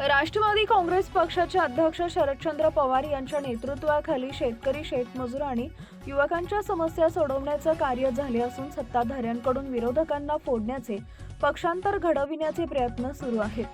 राष्ट्रवादी काँग्रेस पक्षाचे अध्यक्ष शरदचंद्र पवार यांच्या नेतृत्वाखाली शेतकरी शेतमजूर आणि युवकांच्या समस्या सोडवण्याचं कार्य झाले असून सत्ताधाऱ्यांकडून विरोधकांना फोडण्याचे पक्षांतर घडविण्याचे प्रयत्न सुरू आहेत.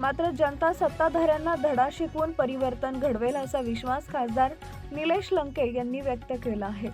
मात्र जनता सत्ताधाऱ्यांना धडा शिकवून परिवर्तन घडवेल असा विश्वास खासदार निलेश लंके यांनी व्यक्त केला आहे.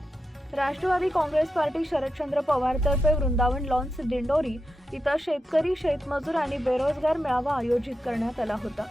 राष्ट्रवादी काँग्रेस पार्टी शरदचंद्र पवारतर्फे वृंदावन लॉन्स दिंडोरी इथं शेतकरी शेतमजूर आणि बेरोजगार मेळावा आयोजित करण्यात आला होता.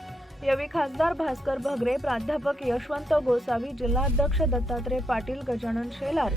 यावेळी खासदार भास्कर भगरे प्राध्यापक यशवंत गोसावी जिल्हाध्यक्ष दत्तात्रय पाटील गजानन शेलार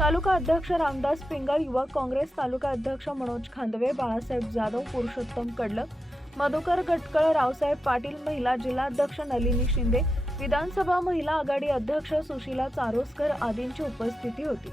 तालुका अध्यक्ष रामदास पिंगळ युवक काँग्रेस तालुका अध्यक्ष मनोज खांदवे बाळासाहेब जाधव पुरुषोत्तम कडलक मधुकर गटकळ रावसाहेब पाटील महिला जिल्हाध्यक्ष नलिनी शिंदे विधानसभा महिला आघाडी अध्यक्ष सुशीला चारोसकर आदींची उपस्थिती होती.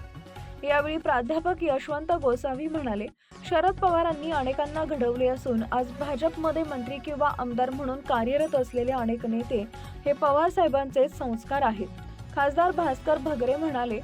यावेळी प्राध्यापक यशवंत गोसावी म्हणाले शरद पवारांनी अनेकांना घडवले असून आज भाजपमध्ये मंत्री किंवा आमदार म्हणून कार्यरत असलेले अनेक नेते हे पवार साहेबांचे संस्कार आहेत. खासदार भास्कर भगरे म्हणाले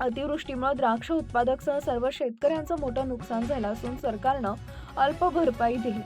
अतिवृष्टीमुळे द्राक्ष उत्पादकसह सर्व शेतकऱ्यांचं मोठं नुकसान झालं असून सरकारनं अल्प भरपाई दिली.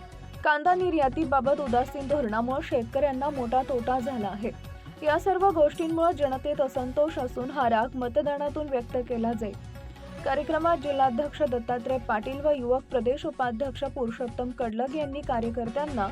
कांदा निर्यातीबाबत उदासीन धोरणामुळे शेतकऱ्यांना मोठा तोटा झाला आहे. या सर्व गोष्टींमुळे जनतेत असंतोष असून हा राग मतदानातून व्यक्त केला जाईल. कार्यक्रमात जिल्हाध्यक्ष दत्तात्रय पाटील व युवक प्रदेश उपाध्यक्ष पुरुषोत्तम कडलग यांनी कार्यकर्त्यांना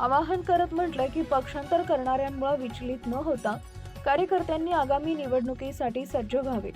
आवाहन करत म्हटलं की पक्षांतर करणाऱ्यांमुळे विचलित न होता कार्यकर्त्यांनी आगामी निवडणुकीसाठी सज्ज व्हावे.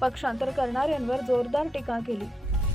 पक्षांतर करणाऱ्यांवर जोरदार टीका केली.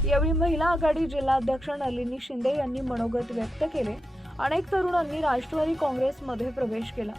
यावेळी महिला आघाडी जिल्हाध्यक्ष नलिनी शिंदे यांनी मनोगत व्यक्त केले. अनेक तरुणांनी राष्ट्रवादी काँग्रेसमध्ये प्रवेश केला.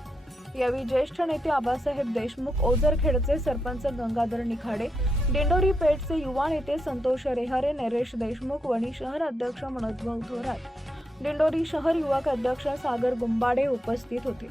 यावेळी ज्येष्ठ नेते आबासाहेब देशमुख ओझरखेडचे सरपंच गंगाधर निखाडे दिंडोरी पेठचे युवा नेते संतोष रेहारे नरेश देशमुख वणी शहर अध्यक्ष मनोजभाऊ थोरात दिंडोरी शहर युवक अध्यक्ष सागर गुंबाडे उपस्थित होते.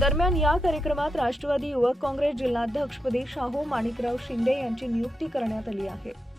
दरम्यान या कार्यक्रमात राष्ट्रवादी युवक काँग्रेस जिल्हाध्यक्षपदी शाहू माणिकराव शिंदे यांची नियुक्ती करण्यात आली आहे.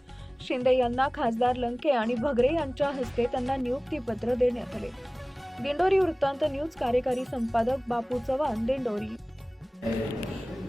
शिंदे यांना खासदार लंके आणि भगरे यांच्या हस्ते त्यांना नियुक्तीपत्र देण्यात आले. दिंडोरी वृत्तांत न्यूज कार्यकारी संपादक बापू चव्हाण दिंडोरी.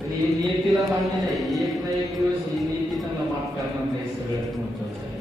नियतीला मान्य नाही. एक ना एक दिवस ही नियती त्यांना माफ करणार नाही सगळ्यात महत्वाचं आहे.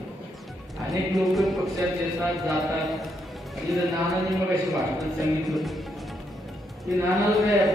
अनेक लोक पक्षात येतात जातात. तिथं नानाने मग अशी वाटतात सांगितलं. की नानाला काय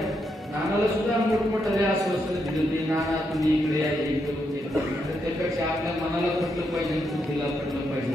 नानाला सुद्धा मोठमोठ्या आश्वासन दिलं ते नाना तुम्ही इकडे या इकडे त्यापेक्षा आपल्या मनाला पटलं पाहिजे बुद्धीला पटलं पाहिजे?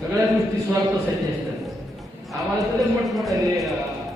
सगळ्या गोष्टी स्वार्थ स्वार्थासाठी असतात. आम्हाला तर मोठमोठाले अं,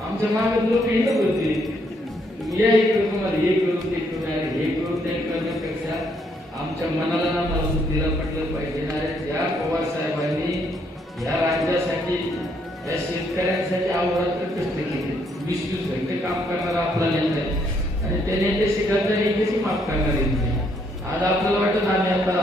आमच्या मागे लोक येत होते या इकडे तुम्हाला हे करून ते करून अरे हे करून ते करण्यापेक्षा आमच्या मनाला ना मला बुद्धीला पटलं पाहिजे. अरे या पवार साहेबांनी या राज्यासाठी या शेतकऱ्यांसाठी आव्हानात्मक कष्ट केले. वीस वीस घंटे काम करणारा आपला नेता आहे. आणि त्या ते शिकायचं एकही माफ करणार नाही आज आपल्याला वाटत आम्ही आता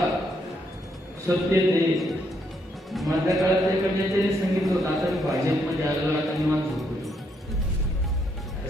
सत्य ते माझ्या काळात त्याकडे त्याने सांगितलं होतं. आता मी भाजपमध्ये आलेलो आता निवांत झोपतो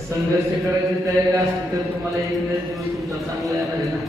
संघर्ष करायची तयारी असते तर तुम्हाला एक दिवस तुमचा चांगला येणार आहे ना.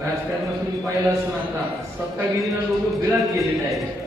राजकारणात तुम्ही पाहिलं असं आता सत्तागिरीनं लोक विराट गेलेले आहेत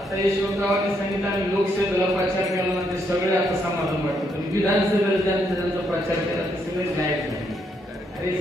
आता यशवंतरावांनी सांगितलं आम्ही लोकसभेला प्रचार केला म्हणजे सगळे आता समाधान वाटतं. विधानसभेला त्यांचा ज्यांचा प्रचार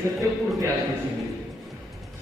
सत्यपूर्ती आली सगळी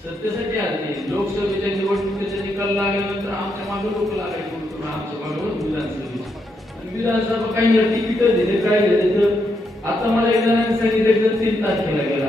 सत्तेसाठी आली लोकसभेच्या निवडणुकीचा निकाल लागल्यानंतर आमच्या मागे लोक लागायचे म्हणून आमच्या मागे विधानसभेची. विधानसभा काही तिकीट दिले काय दिले तर आता मला एक जणांनी सांगितलं तर तीन तारखेला गेला.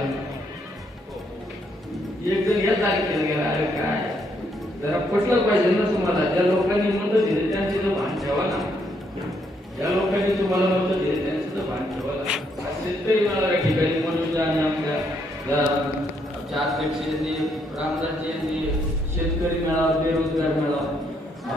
एक जण या तारखेला गेला. अरे काय? जरा पटलं पाहिजे ना तुम्हाला. ज्या लोकांनी मदत दिली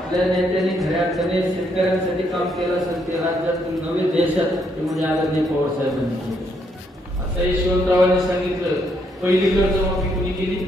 आपल्या नेत्यांनी खऱ्या अर्थाने शेतकऱ्यांसाठी काम केलं असेल ते राज्यातून नवे देशात ते म्हणजे आदरणीय पवार साहेबांनी आता यशवंतरावांनी सांगितलं पहिली कर्जमाफी कुणी केली?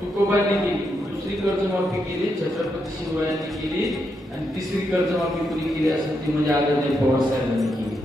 तुकोबांनी केली. दुसरी कर्जमाफी केली छत्रपती शिवरायांनी केली आणि तिसरी कर्जमाफी कुणी केली असेल ती म्हणजे आदरणीय पवार साहेबांनी केली.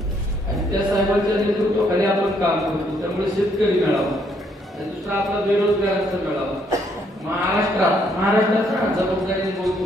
आणि त्या साहेबांच्या नेतृत्वाखाली आपण काम करतो त्यामुळे शेतकरी मिळावा. आणि दुसरा आपला बेरोजगारांचा मिळावा. महाराष्ट्रात महाराष्ट्राचा जबाबदारी बोलतो.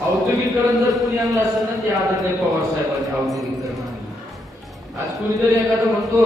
औद्योगिकरण जर कुणी आणलं असेल ना ते आदरणीय पवार साहेबांनी औद्योगिकरण आणलं. आज कुणीतरी एखादं म्हणतो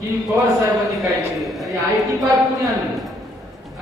की पवार साहेबांनी काय केलं? आणि आय टी पार्क कुणी आणलं?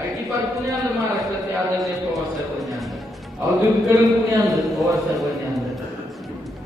आय टी पार्क कुणी आणलं महाराष्ट्रात? ते आदरणीय पवार साहेबांनी आणलं. औद्योगिकरण कुणी आणलं? पवार साहेबांनी आणलं.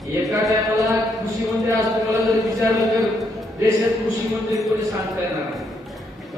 एका टायमाला कृषी मंत्री आज तुम्हाला जर विचारलं तर देशात कृषी मंत्री कोणी सांगता येणार नाही.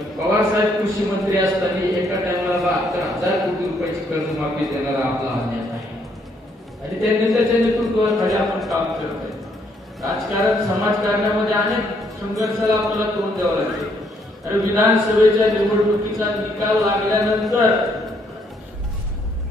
पण पवार साहेब कृषी मंत्री असताना एका टायमाला बहात्तर हजार कोटी रुपयाची कर्जमाफी देणारा आपला अन्याय नेता आहे. आणि त्यांनी त्याच्या नेतृत्वाखाली आपण काम करतोय. राजकारण समाजकारणामध्ये अनेक संघर्षाला आपल्याला तोंड द्यावं लागते अरे विधानसभेच्या निवडणुकीचा निकाल लागल्यानंतर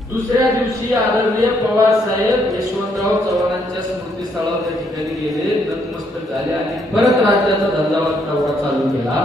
दुसऱ्या दिवशी आदरणीय पवार साहेब यशवंतराव चव्हाणांच्या स्मृतीस्थळावर त्या ठिकाणी गेले नतमस्तक झाले आणि परत राज्याचा धंदावाद दौरा चालू केला.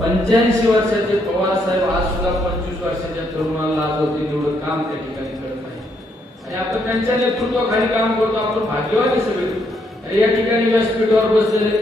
पंच्याऐंशी वर्षाचे पवार साहेब आज सुद्धा पंचवीस वर्षाच्या तरुणाला लाजवतील एवढं काम त्या ठिकाणी करत आहे आणि आपण त्यांच्या नेतृत्वाखाली काम करतो आपण भाग्यवानी सगळे. या ठिकाणी व्यासपीठावर बसलेले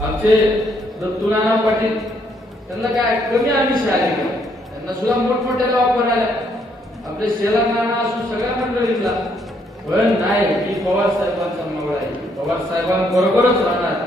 आमचे दत्तुनाना पाटील त्यांना काय कमी आमिष आले का? त्यांना सुद्धा मोठमोठ्या वापर आल्या. आपले शेलांना नाना असू सगळ्या मंडळीतला पण नाही मी पवार साहेबांचा मवळा आहे. पवार साहेबांबरोबरच राहणार.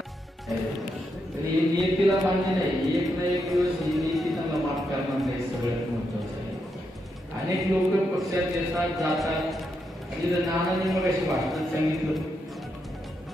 तरी नियतीला मान्य नाही एक ना एक दिवस ही नियती त्यांना माफ करणार नाही सगळ्यात महत्वाचं आहे अनेक लोक पक्षात येतात जातात तिथं नानाने मग अशी भाषणात सांगितलं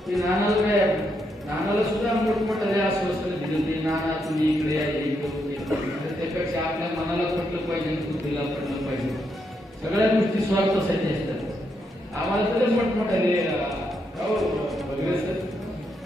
ते नानाला काय नानाला सुद्धा मोठमोठ्याने आश्वासन दिलं ते नाना तुम्ही इकडे या त्यापेक्षा आपल्या मनाला पटलं पाहिजे आणि बुद्धीला पटलं पाहिजे सगळ्या गोष्टी स्वार्थासाठी असतात आम्हाला तर मोठमोठ्याने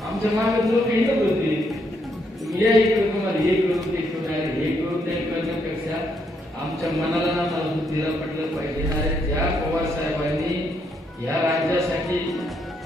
आमच्या मागे लोक येत होते या इकडे तुम्हाला हे करून ते करून हे करून ते करण्यापेक्षा आमच्या मनाला ना मला तिला पटलं पाहिजे. अरे ज्या पवार साहेबांनी या राज्यासाठी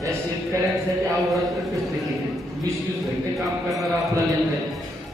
या शेतकऱ्यांसाठी अवघडात कष्ट केले. वीस वीस घंटे काम करणारा आपला नेता आहे.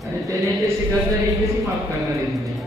आणि त्या नेत्याशी करता एकही माफ करणार नाही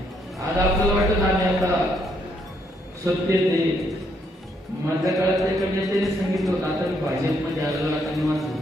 आज आपल्याला वाटत आम्ही आता सत्य ते माझ्या काळात एका नेत्याने सांगितलं होतं. आता भाजपमध्ये आलेला आता निवांत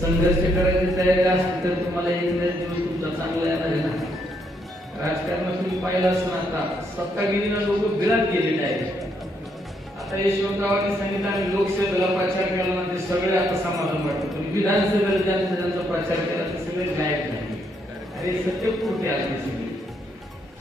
संघर्ष करायची तयारी असली तर तुम्हाला एक ना दिवस तुमचा चांगला येणार आहे ना राजकारणात तुम्ही पाहिलं असं आता सत्तागिरीला लोक बिरात गेले आहेत आता यशवंतरावांनी सांगितलं आणि लोकसभेला प्रचार केला म्हणजे सगळे आता समाधान वाटतं. पण विधानसभेला ज्यांचा ज्यांचा प्रचार केला ते सगळे गायब नाही अरे सत्यपूर्ती आले सगळे?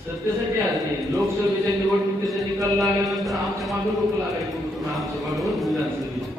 सत्तेसाठी आले. लोकसभेच्या निवडणुकीचा निकाल लागल्यानंतर आमच्या मागे लोक लागायचे आमच्या मागे विधानसभेची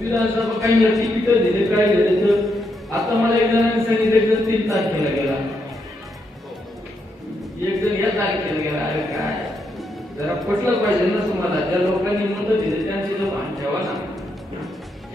विधानसभा काही तिकीट दिले काय दिले तर आता मला एक जणांनी सांगितलं तर तीन तारखेला गेला. एक जण या तारखेला गेला अरे काय? जरा पटलं पाहिजे ना तुम्हाला ज्या लोकांनी मत दिले त्यांचे तर भान ठेवा ना.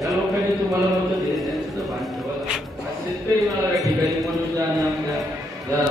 या लोकांनी तुम्हाला मत दिले त्यांचे तर भान ठेवा ना. शेतकरी मला या ठिकाणी मनुष्य आणि आमच्या या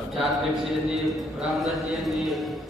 आमच्या अध्यक्ष यांनी रामदास यांनी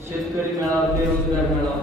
शेतकरी मेळावा बेरोजगार मेळावा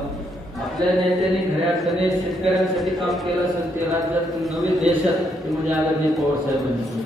आपल्या नेत्याने खऱ्या अर्थाने शेतकऱ्यांसाठी काम केलं असेल ते राज्यात नवे देशात ते म्हणजे आदरणीय पवार साहेबांनी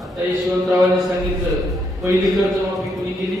आता यशवंतरावांनी सांगितलं पहिली कर्जमाफी कुणी केली?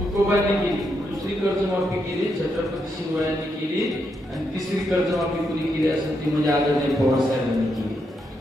तुकोबांनी केली. दुसरी कर्जमाफी केली छत्रपती शिवरायांनी केली आणि तिसरी कर्जमाफी कुणी केली असेल ती म्हणजे आदरणीय पवार साहेबांनी केली.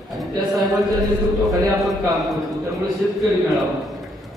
आणि त्या साहेबांच्या नेतृत्वाखाली आपण काम करतो त्यामुळे शेतकरी मिळावा.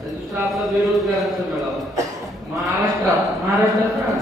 आणि दुसरा आपला बेरोजगारांचा मिळावा. महाराष्ट्रात महाराष्ट्रात ना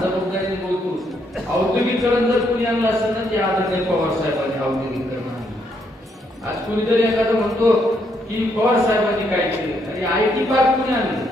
औद्योगिकरण जर कोणी आणलं असेल ना ते आदरणीय पवार साहेबांनी औद्योगिकरण आणलं. आज कोणीतरी एखादं म्हणतो की पवार साहेबांनी काय केलं? आणि आय टी पार्क कोणी आणलं?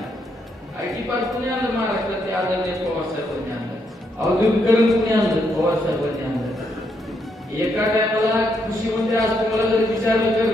आय टी पार्क कोणी आणलं? महाराष्ट्रात ते आदरणीय पवार साहेबांनी आणलं. औद्योगिकरण कोणी आणलं? पवार साहेबांनी आणलं. एका टायमाला कृषी मंत्री आज तुम्हाला जर विचारलं तर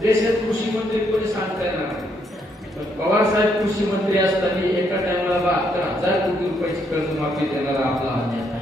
देशात कृषी मंत्री कोणी सांगता येणार नाही. पवार साहेब कृषी मंत्री असताना एका टायमाला बहात्तर हजार कोटी रुपयाची कर्जमाफी देणारा आपला अन्याय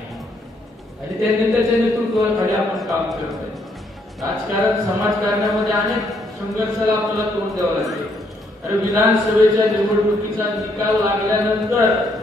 आणि त्या नेत्याच्या नेतृत्वाखाली आपण काम करतोय राजकारण समाजकारणामध्ये अनेक संघर्षाला आपल्याला तोंड द्यावं लागते. अरे विधानसभेच्या निवडणुकीचा निकाल लागल्यानंतर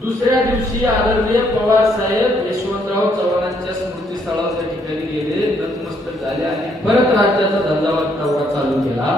दुसऱ्या दिवशी आदरणीय पवार साहेब यशवंतराव चव्हाणांच्या स्मृतीस्थळावर त्या ठिकाणी गेले नतमस्तक झाले आणि परत राज्याचा धंदावाद दौरा चालू केला.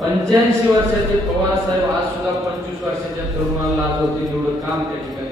पंच्याऐंशी वर्षाचे पवार साहेब आज सुद्धा पंचवीस वर्षाच्या तरुणाला होते एवढं काम त्या ठिकाणी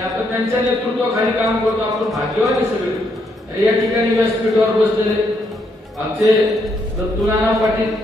आणि आपण त्यांच्या नेतृत्वाखाली काम करतो. आपण भाग्यवानी सगळे. आणि या ठिकाणी व्यासपीठावर बसलेले. आमचे दत्तुनाना पाटील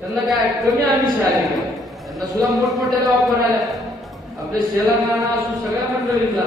त्यांना काय कमी आम्ही आले का? त्यांना सुद्धा मोठमोठ्या वापर आल्या आपले शेलांना नाना असू सगळ्या मंडळीतला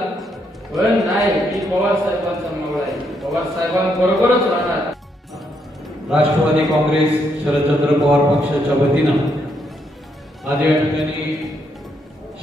पण नाही मी पवार साहेबांचा मावळा आहे. पवार साहेबांबरोबरच राहणार. राष्ट्रवादी काँग्रेस शरदचंद्र पवार पक्षाच्या वतीनं. आज या ठिकाणी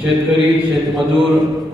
शेतकरी शेतमजूर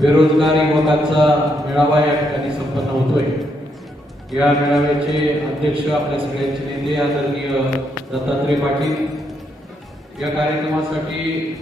बेरोजगार युवकांचा मेळावा या ठिकाणी संपन्न होतोय. या मेळाव्याचे अध्यक्ष आपल्या सगळ्यांचे नेते आदरणीय दत्तात्रय पाटील. या कार्यक्रमासाठी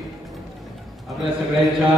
आपल्या सगळ्यांच्या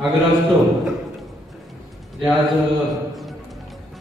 आग्रह असतो जे आज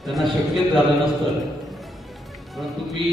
त्यांना शक्यच झालं नसतं. परंतु मी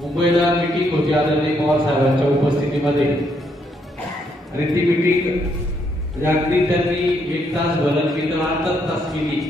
मुंबईला मिटिंग होती आदरणीय पवार साहेबांच्या उपस्थितीमध्ये. आणि ती मिटिंग रात्री त्यांनी एक तास भरत मी तर अर्धाच तास केली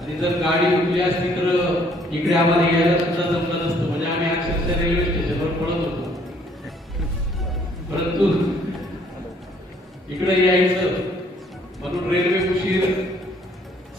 आणि जर गाडी उठली असती तर इकडे आम्हाला यायला सुद्धा जमलं नसतं. म्हणजे आम्ही अक्षरशः रेल्वे स्टेशनवर पळत होतो. परंतु इकडे यायचं. म्हणून रेल्वे उशीर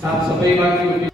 साफसफाई बाकी होती.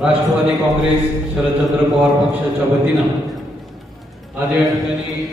राष्ट्रवादी काँग्रेस शरदचंद्र पवार पक्षाच्या वतीनं आज या ठिकाणी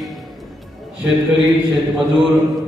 शेतकरी शेतमजूर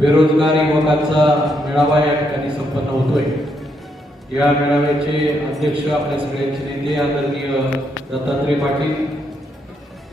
बेरोजगार युवकांचा मेळावा या ठिकाणी संपन्न होतोय. या मेळाव्याचे अध्यक्ष आपल्या सगळ्यांचे नेते आदरणीय दत्तात्रय पाटील.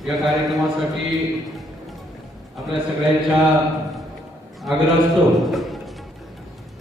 या कार्यक्रमासाठी आपल्या सगळ्यांच्या आग्रह असतो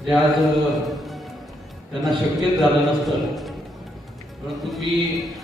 जे आज त्यांना शक्यच झालं नसतं. परंतु मी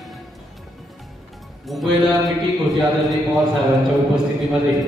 मुंबईला मिटिंग होती आदरणीय पवार साहेबांच्या उपस्थितीमध्ये.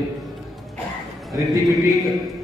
आणि ती मिटिंग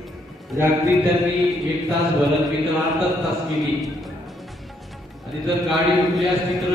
म्हणजे त्यांनी एक तास भरत मी तर अर्धाच तास केली. आणि जर गाडी उठली असती तर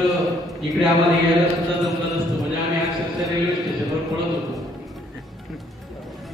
इकडे आम्हाला यायला सुद्धा जमलं नसतं. म्हणजे आम्ही अक्षरशः रेल्वे स्टेशनवर पळत होतो.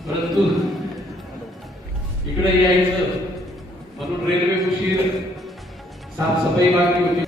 परंतु इकडे यायचं. म्हणून रेल्वे उशीर साफसफाई बाकी होती.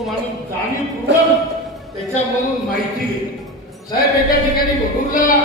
तो माणूस जाणीवपूर्वक त्याच्यामधून माहिती घेतो. साहेब एका ठिकाणी भगूरला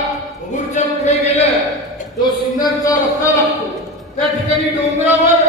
भगूरच्या पुढे गेलं जो सिन्नरचा रस्ता लागतो. त्या ठिकाणी डोंगरावर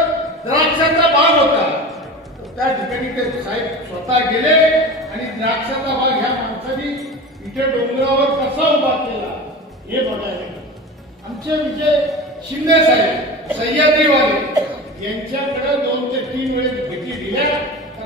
द्राक्षाचा बाग होता. त्या ठिकाणी ते साहेब स्वतः गेले आणि द्राक्षाचा बाग ह्या माणसाने इथे डोंगरावर कसा उभा केला हे बघायला आमचे विजय शिंदे साहेब सह्याद्रीवाले यांच्याकडे दोन ते तीन वेळेस भेटी दिल्या.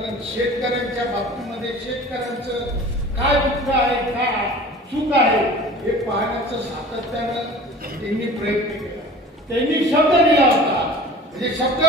कारण शेतकऱ्यांच्या बाबतीमध्ये शेतकऱ्यांचं काय दुःख आहे काय चूक आहे हे पाहण्याचं सातत्यानं त्यांनी प्रयत्न केला. त्यांनी शब्द दिला होता. म्हणजे शब्द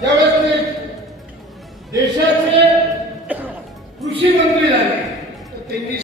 ज्यावेळेस ते देशाचे कृषी मंत्री झाले तर त्यांनी